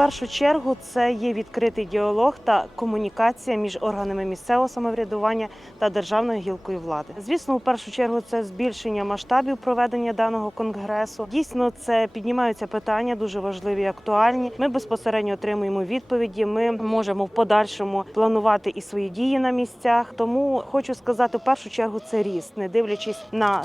першу чергу це є відкритий діалог та комунікація між органами місцевого самоврядування та державною гілкою влади. Звісно, у першу чергу це збільшення масштабів проведення даного конгресу. Дійсно, це піднімаються питання дуже важливі, і актуальні. Ми безпосередньо отримуємо відповіді. Ми можемо в подальшому планувати і свої дії на місцях. Тому хочу сказати, в першу чергу це ріст, не дивлячись на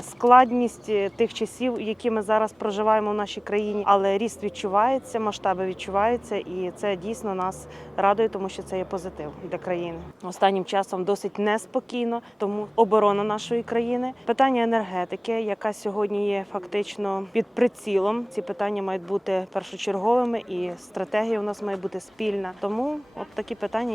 складність е, тих часів, які ми зараз проживаємо в нашій країні. Але ріст відчувається, масштаби відчуваються, і це дійсно нас радує, тому що це є позитив для країни. Останнім часом досить неспокійно, тому оборона нашої країни, питання енергетики, яка сьогодні є фактично під прицілом. Ці питання мають бути першочерговими, і стратегія у нас має бути спільна. Тому от такі питання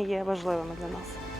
є важливими для нас.